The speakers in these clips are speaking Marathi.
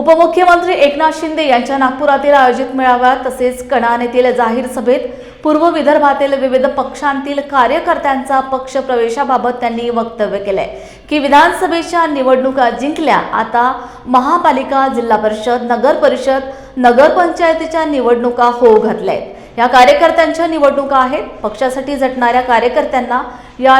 उपमुख्यमंत्री एकनाथ शिंदे यांच्या नागपुरातील आयोजित मेळाव्यात तसेच कणान येथील जाहीर सभेत पूर्व विदर्भातील विविध पक्षांतील कार्यकर्त्यांचा पक्ष प्रवेशाबाबत त्यांनी वक्तव्य केलंय. की विधानसभेच्या निवडणुका जिंकल्या आता महापालिका जिल्हा परिषद नगर परिषद नगरपंचायतीच्या निवडणुका होऊ घातल्या आहेत या कार्यकर्त्यांच्या निवडणुका आहेत. पक्षासाठी झटणाऱ्या कार्यकर्त्यांना या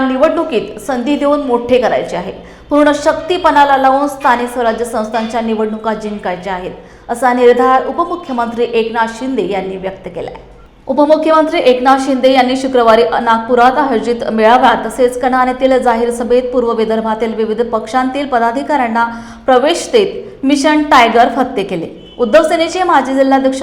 निवडणुकीत संधी देऊन मोठे करायचे आहे. पूर्ण शक्तीपणाला लावून स्थानिक स्वराज्य संस्थांच्या निवडणुका जिंकायच्या आहेत असा निर्धार उपमुख्यमंत्री एकनाथ शिंदे यांनी व्यक्त केला आहे उपमुख्यमंत्री एकनाथ शिंदे यांनी शुक्रवारी नागपुरात आयोजित मेळाव्यात तसेच कणानेतील जाहीर सभेत पूर्व विदर्भातील विविध पक्षांतील पदाधिकाऱ्यांना प्रवेश देत मिशन टायगर फत्ते केले. उद्धव सेनेचे माजी जिल्हाध्यक्ष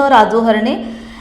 Raju Harne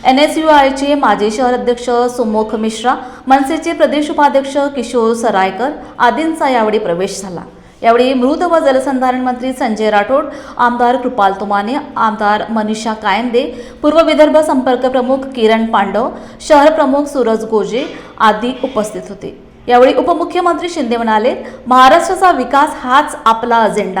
N S U आयचे माजी शहर अध्यक्ष सुमुख मिश्रा मनसेचे प्रदेश उपाध्यक्ष किशोर सरायकर आदींचा यावेळी प्रवेश झाला. यावेळी मृद व जलसंधारण मंत्री संजय राठोड आमदार कृपाल तुमाने आमदार मनीषा कायंदे पूर्व विदर्भ संपर्क प्रमुख किरण पांडव शहर प्रमुख सूरज गोजे आदी उपस्थित होते. यावेळी उपमुख्यमंत्री शिंदे म्हणाले महाराष्ट्राचा विकास हाच आपला अजेंडा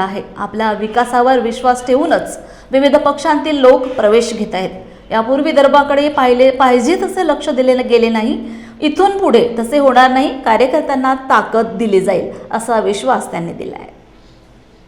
आहे. आपल्या विकासावर विश्वास ठेवूनच विविध पक्षांतील लोक प्रवेश घेत आहेत. यापूर्वी विदर्भाकडे पाहिले पाहिजे तसे लक्ष दिले गेले नाही. इथून पुढे तसे होणार नाही. कार्यकर्त्यांना ताकद दिली जाईल असा विश्वास त्यांनी दिला आहे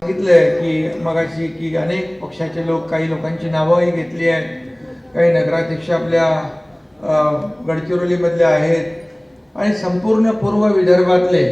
सांगितलंय की मगाशी की अनेक पक्षाचे लोक काही लोकांची नावंही घेतली आहेत. काही नगराध्यक्ष आपल्या गडचिरोलीमधले आहेत. आणि संपूर्ण पूर्व विदर्भातले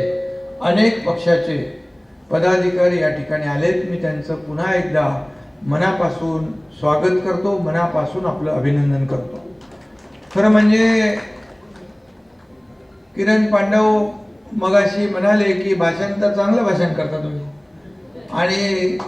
अनेक पक्षाचे पदाधिकारी या ठिकाणी आलेत. मी त्यांचं पुन्हा एकदा मनापासून स्वागत करतो मनापासून आपलं अभिनंदन करतो. खरं म्हणजे किरण पांडव मगाशी म्हणाले की भाषण तर चांगलं भाषण करता तुम्ही. आणि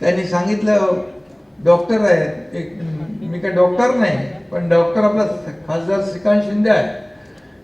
त्यांनी सांगितलं डॉक्टर आहेत. एक मी काय डॉक्टर नाही पण डॉक्टर आपला खासदार श्रीकांत शिंदे आहे.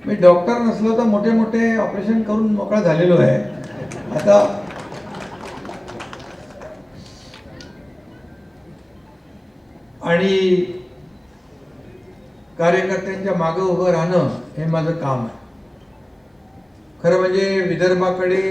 मी डॉक्टर नसलो तर मोठे मोठे ऑपरेशन करून मोकळा झालेलो आहे. आता आणि कार्यकर्त्यांच्या मागं उभं राहणं हे माझं काम आहे. खरं म्हणजे विदर्भाकडे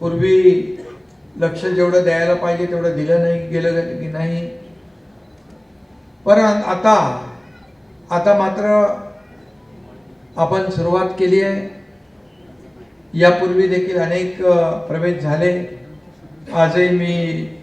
पूर्वी लक्ष जेवढं द्यायला पाहिजे तेवढं दिलं नाही गेलं की नाही. पण आता आता मात्र आपण सुरुवात केली आहे. यापूर्वी देखील अनेक प्रवेश झाले. आजही मी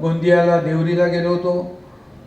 गोंदियाला देवरीला गेलो होतो.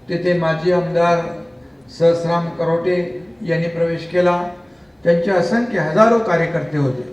तेथे माजी आमदार सहस्राम करोटे यांनी प्रवेश केला. त्यांचे असंख्य हजारो कार्यकर्ते होते.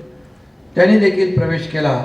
त्यांनी देखील प्रवेश केला.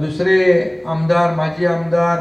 दुसरे आमदार माजी आमदार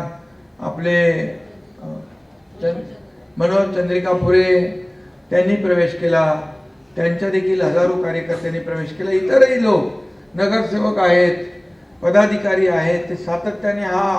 आपले मनोहर मनोज चंद्रिका फुरे त्यांनी प्रवेश केला. त्यांच्या देखील हजारो कार्यकर्त्यांनी प्रवेश केला. इतरही लोक नगरसेवक आहेत पदाधिकारी आहेत ते सातत्याने हा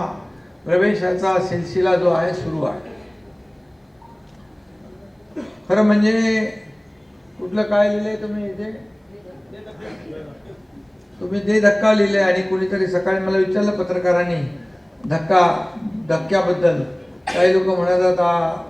प्रवेशाचा सिलसिला जो आहे सुरू आहे. खरं म्हणजे कुठलं काय लिहिलंय तुम्ही इथे? तुम्ही ते धक्का लिहिले आणि कुणीतरी सकाळी मला विचारलं पत्रकारांनी धक्का धक्क्याबद्दल. काही लोक म्हणतात हा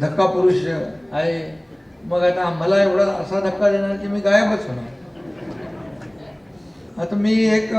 धक्का पुरुष आहे. मग आता मला एवढा असा धक्का देणार की मी गायबच होणार. आता मी एक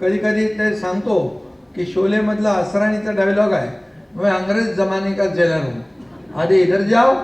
कधी कधी ते सांगतो की शोलेमधला असराणीचा डायलॉग आहे. मैं अंग्रेज जमाने का जेलर हूँ. आधे इधर जाओ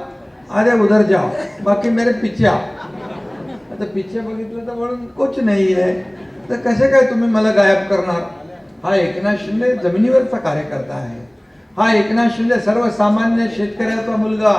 आधे उधर जाओ. बाकी मेरे पीछे आता पिछे बघितलं तर म्हणून कोच नाही आहे तर कसे काय तुम्ही मला गायब करणार? हा एकनाथ शिंदे जमिनीवरचा कार्यकर्ता आहे. हा एकनाथ शिंदे सर्वसामान्य शेतकऱ्याचा मुलगा.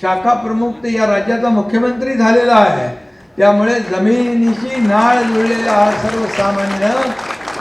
शाखा प्रमुख ते या राज्याचा मुख्यमंत्री झालेला आहे. त्यामुळे जमिनीशी नाळ जुळलेला हा सर्वसामान्य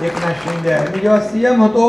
एकनाथ शिंदे आहे. मी जेव्हा सी एम होतो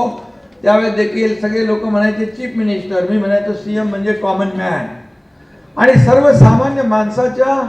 त्यावेळेस देखील सगळे लोक म्हणायचे चीफ मिनिस्टर मी म्हणायचो सी एम म्हणजे कॉमन मॅन आणि सर्वसामान्य माणसाच्या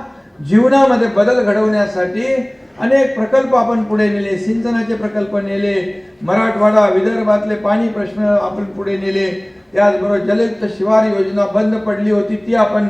जीवनामध्ये बदल घडवण्यासाठी अनेक प्रकल्प आपण पुढे नेले. सिंचनाचे प्रकल्प नेले मराठवाडा विदर्भातले पाणी प्रश्न आपण पुढे नेले. त्याचबरोबर जलयुक्त शिवार योजना बंद पडली होती ती आपण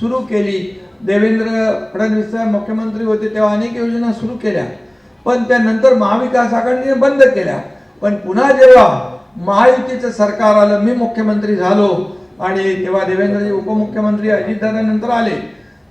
सुरू केली. देवेंद्र फडणवीस मुख्यमंत्री होते तेव्हा अनेक योजना सुरू केल्या. पण त्यानंतर महाविकास आघाडीने बंद केल्या. पण पुन्हा जेव्हा महायुतीचं सरकार आलं मी मुख्यमंत्री झालो आणि तेव्हा देवेंद्रजी उपमुख्यमंत्री अजितदादानंतर आले.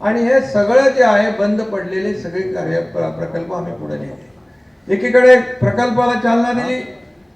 आणि हे सगळं जे आहे बंद पडलेले सगळे कार्य प्रकल्प आम्ही पुढे नेले. एकीकडे प्रकल्पाला चालना दिली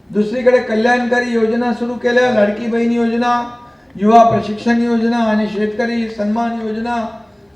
दुसरीकडे कल्याणकारी योजना सुरू केल्या लाडकी बहीण योजना युवा प्रशिक्षण योजना आणि शेतकरी सन्मान योजना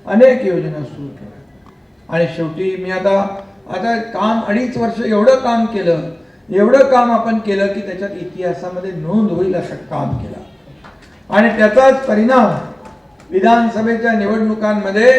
अनेक योजना सुरू केल्या. आणि शेवटी मी आता आता काम अडीच वर्ष एवढं काम केलं एवढं काम आपण केलं की त्याच्यात इतिहासामध्ये नोंद होईल असं काम केलं. आणि त्याचाच परिणाम विधानसभेच्या निवडणुकांमध्ये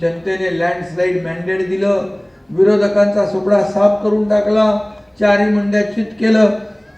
जनतेने लँडस्लाईड मॅन्डेट दिलं विरोधकांचा सुपडा साफ करून टाकला चारी मुंड्या चित केलं.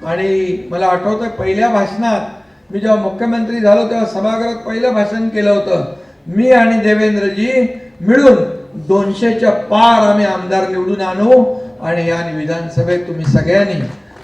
आणि मला आठवतं पहिल्या भाषणात मी जेव्हा मुख्यमंत्री झालो तेव्हा सभागृहात पहिलं भाषण केलं होतं मी आणि देवेंद्रजी मिळून दोनशेच्या पार आम्ही आमदार निवडून आणू आणि या विधानसभेत तुम्ही सगळ्यांनी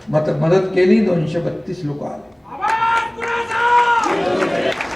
मत मदत केली दोनशे बत्तीस लोक आले.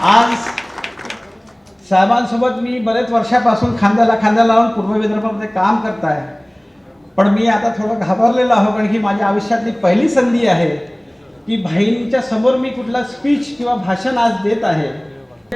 आज साहेबांसोबत मी बरेच वर्षापासून खांद्याला खांदा लावून पूर्व विदर्भामध्ये काम करताय. पण मी आता थोडं घाबरलेलो आहो कारण ही माझ्या आयुष्यातली पहिली संधी आहे की भाईंच्या समोर मी कुठला स्पीच किंवा भाषण आज देत आहे.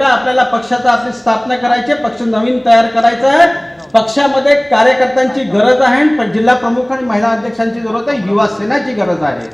आपल्याला पक्षाचा आपली स्थापना करायची पक्ष नवीन तयार करायचा आहे. पक्षामध्ये कार्यकर्त्यांची गरज आहे पण जिल्हा प्रमुख आणि महिला अध्यक्षांची जरूरत आहे युवा सेनाची गरज आहे.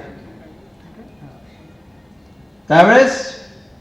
त्यावेळेस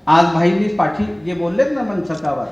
आज भाईंनी पाठी जे बोललेत ना मनसकावर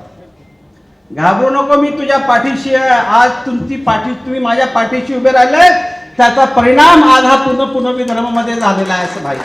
घाबरू नको मी तुझ्या पाठीशी आहे आज तुमची पाठी तुम्ही माझ्या पाठीशी उभे राहिले त्याचा परिणाम आज हा पूर्ण पुनर्विधर्मामध्ये झालेला आहे असं भाई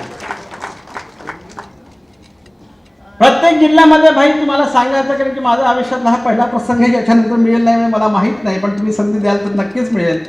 प्रत्येक जिल्ह्यामध्ये भाई तुम्हाला सांगायचं कारण की माझ्या आयुष्यातला हा पहिला प्रसंग आहे याच्यानंतर मिळेल नाही मला माहीत नाही पण तुम्ही संधी द्याल तर नक्कीच मिळेल.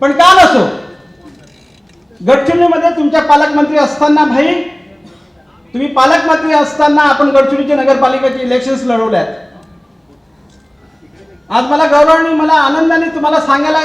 पण का नसो? गडचिरोलीमध्ये तुमच्या पालकमंत्री असताना भाई तुम्ही पालकमंत्री असताना आपण गडचिरोलीच्या नगरपालिकेचे इलेक्शन्स लढवल्यात. आज मला गौरवाने मला आनंदाने तुम्हाला सांगायला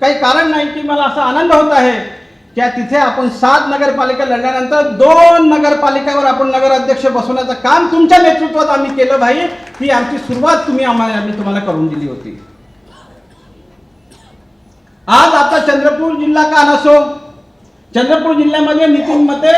काही कारण नाही की मला असा आनंद होत आहे. त्या तिथे आपण सात नगरपालिका लढल्यानंतर दोन नगरपालिकावर आपण नगराध्यक्ष बसवण्याचं काम तुमच्या नेतृत्वात आम्ही केलं भाई? ही आमची सुरुवात तुम्ही आम्हाला आम्ही तुम्हाला करून दिली होती. आज आता चंद्रपूर जिल्हा का नसो? चंद्रपूर जिल्ह्यामध्ये नितीन मते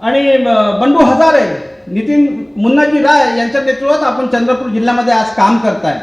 आणि बंडू हजारे नितीन मुन्नाजी राय यांच्या नेतृत्वात आपण चंद्रपूर जिल्ह्यामध्ये आज काम करताय.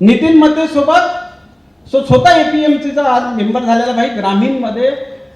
नितीन मते सोबत सो स्वतः एपीएमसीचा आज मेंबर झालेला भाई. ग्रामीणमध्ये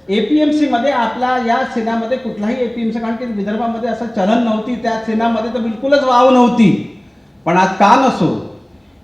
एपीएमसी मध्ये आपला या सेनामध्ये कुठलाही एपीएमसी कारण की विदर्भामध्ये असं चलन नव्हती त्या सेनामध्ये तर बिलकुलच वाव नव्हती. पण आज का नसो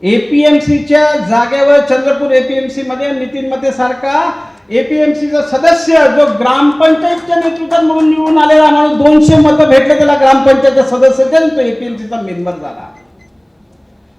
एपीएमसीच्या जागेवर चंद्रपूर एपीएमसी मध्ये नितीन मते सारखा एपीएमसीचा सदस्य जो ग्रामपंचायतच्या नेतृत्वात म्हणून निवडून आलेला म्हणून दोनशे मतं भेटले त्याला ग्रामपंचायतचा सदस्य त्याने तो एपीएमसीचा मेंबर झाला.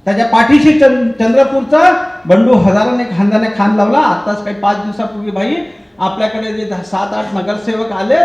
त्याच्या पाठीशी चंद चंद्रपूरचा बंडू हजाराने खांद्याने खान लावला. आताच काही पाच दिवसापूर्वी भाई आपल्याकडे जे सात आठ नगरसेवक आले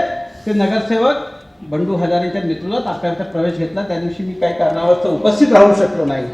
ते नगरसेवक बंडू हजारेच्या नेतृत्वात आपल्याकडे प्रवेश घेतला. त्या दिवशी मी काही कारणावरच उपस्थित राहू शकलो नाही.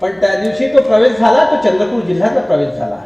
पण त्या दिवशी तो प्रवेश झाला तो चंद्रपूर जिल्ह्यातला प्रवेश झाला.